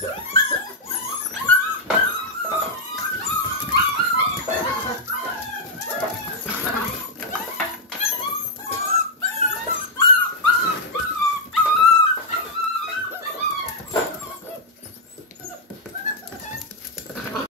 But